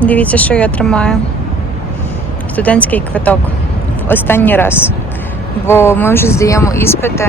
Дивіться, що я тримаю. Студентський квиток. Останній раз. Бо ми вже здаємо іспити.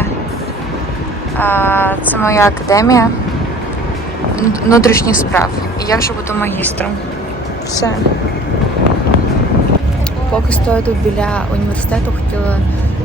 Це моя академія внутрішніх справ. І я вже буду магістром. Все. Поки стою тут біля університету, хотіла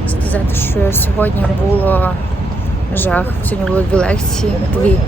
сказати, що сьогодні було жах. Сьогодні було дві лекції. Дві.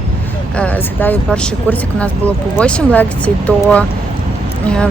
Е, Згадаю, перший курсик у нас було по 8 лекцій, то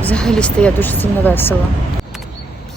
взагалі стає дуже сильно весело.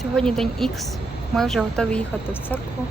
Сьогодні день Х. Ми вже готові їхати в церкву.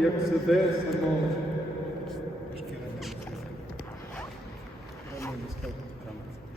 Як сиде, само.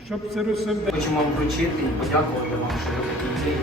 Щоб це розсердя. Хочемо вам вручити і подякувати вам, що ви такі є.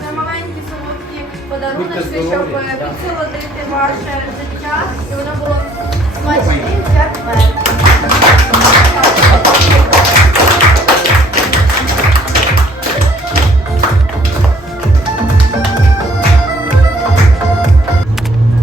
Це маленькі солодкі подарунки, щоб е, підсолодити ваше життя, і воно було смачним, як мед.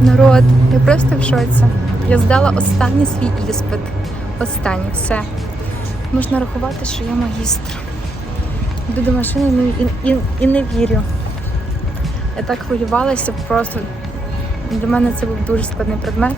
Народ, я просто в шоці. Я здала останній свій іспит. Останній, все. Можна рахувати, що я магістр. Йду до машини і, і, і, і не вірю. Я так хвилювалася просто. Для мене це був дуже складний предмет.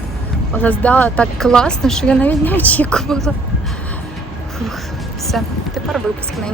Але здала так класно, що я навіть не очікувала. Фух, все, тепер випускний.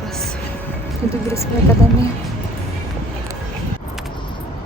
Клас. Іду в Брестській академії.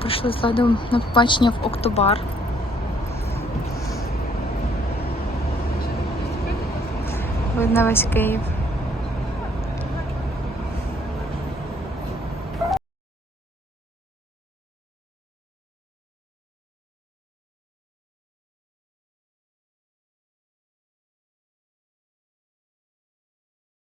Прийшли з ладом на побачення в Октобар. Видно весь Київ.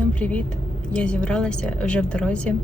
Всім привіт! Я зібралася вже в дорозі.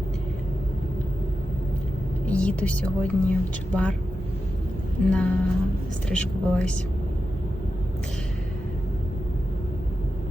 Їду сьогодні в Чебар на стрижку волосся.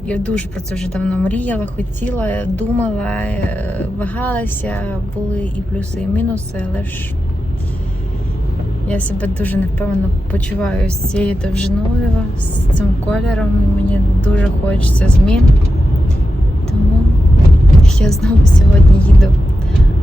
Я дуже про це вже давно мріяла, хотіла, думала, е, вагалася, були і плюси, і мінуси, але ж я себе дуже невпевнено почуваю з цією довжиною, з цим кольором. Мені дуже хочеться змін. Я знову сьогодні їду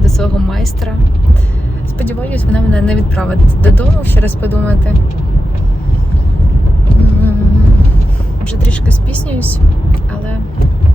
до свого майстра. Сподіваюсь, вона мене не відправить додому ще раз подумати. Вже трішки спіснююсь, але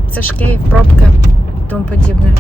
це ж Київ, пробки і тому подібне.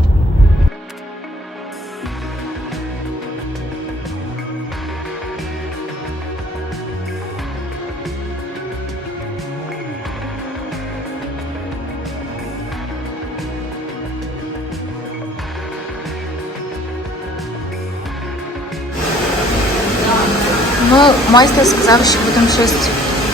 Ну, майстер сказав, що будемо щось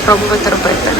пробувати робити.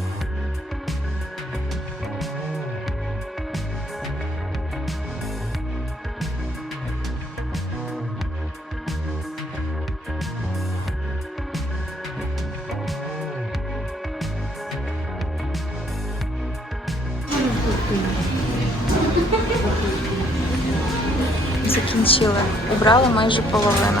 Закінчили. Убрали майже половину.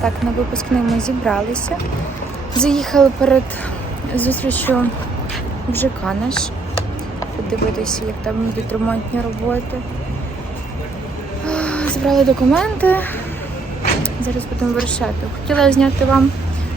Так, на випускний ми зібралися. Заїхали перед зустрічю в ЖК наш. Подивитися, як там йдуть ремонтні роботи. Збрали документи. Зараз будемо вирішати. Хотіла зняти вам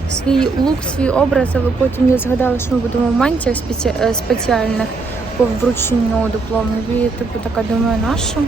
свій лук, свій образ, але потім я згадала, що ми будемо в мантіях спеці... е, спеціальних по врученню дипломів. І типу така думаю, наша.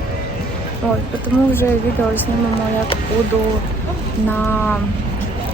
От, тому вже відео знімемо, як буду на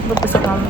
випускному.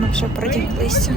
ми вже продяглися.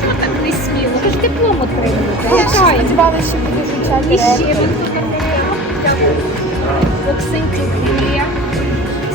Чого так не сміло? Ви ж диплом отримали. Сподівалися, що буде звучати. І ще він Дякую. Юлія.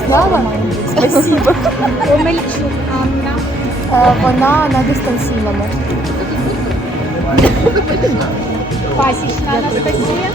Слава. Спасибо. Омельчук Анна. Е, Вона на дистанційному. Пасічна Анастасія.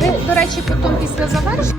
Ви, до речі, потім після завершення.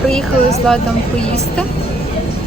Приїхали з Владом поїсти.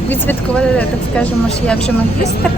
Відсвяткували, так скажемо, що я вже магістр.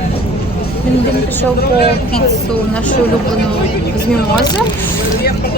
Він, він пішов по піцу нашу улюблену з мімози.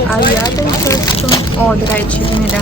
А я там щось. О, до речі, він іде.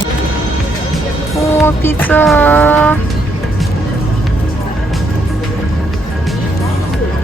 О, піца!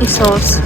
І соус.